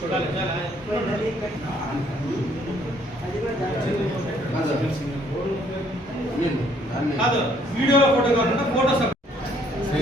శ్రీ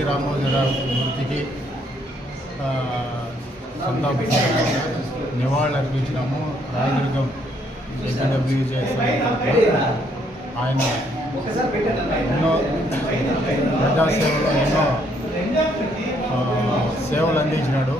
రామోజీరావు మూర్తికి నివాళులర్పించినాము రాయదుర్గం డబ్ల్యూజే ఆయన ఎన్నో ప్రజాసేవలో ఎన్నో సేవలు అందించినాడు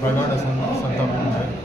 Vai lá da Santa Mônica.